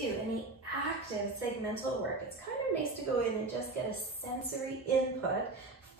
do any active segmental work, it's kind of nice to go in and just get a sensory input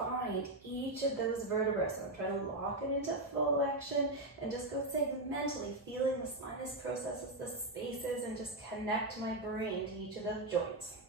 find each of those vertebrae. So I'm trying to lock it into full flexion and just go segmentally, feeling the spinous processes, the spaces, and just connect my brain to each of those joints.